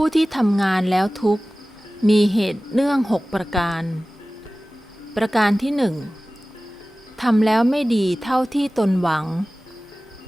ผู้ที่ทำงานแล้วทุกข์ มีเหตุเนื่องหกประการ ประการที่หนึ่งทำแล้วไม่ดีเท่าที่ตนหวัง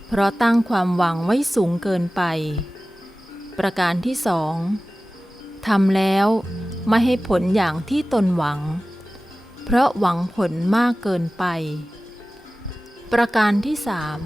เพราะตั้งความหวังไว้สูงเกินไป ประการที่สองทำแล้วไม่ให้ผลอย่างที่ตนหวัง เพราะหวังผลมากเกินไป ประการที่สาม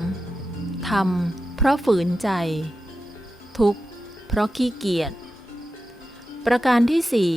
ทำเพราะฝืนใจ ทุกข์เพราะขี้เกียจ ประการที่สี่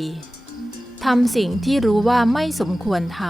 ทำสิ่งที่รู้ว่าไม่สมควรท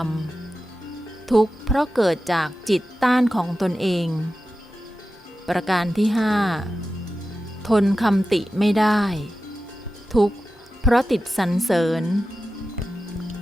ำทุกข์เพราะเกิดจากจิตต้านของตนเอง ประการที่ห้าทนคำติไม่ได้ ทุกข์เพราะติดสรรเสริญ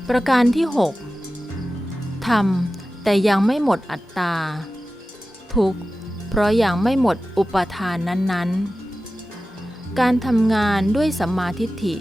ประการที่หกทำแต่ยังไม่หมดอัตตา ทุกข์เพราะยังไม่หมดอุปทานนั้นๆ การทำงานด้วยสัมมาทิฏฐิ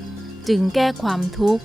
จึงแก้ความทุกข์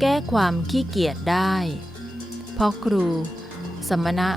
แก้ความขี้เกียจได้พ่อครู สมณะ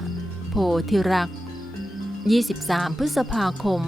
โพธิรัก 23 พฤษภาคม 2563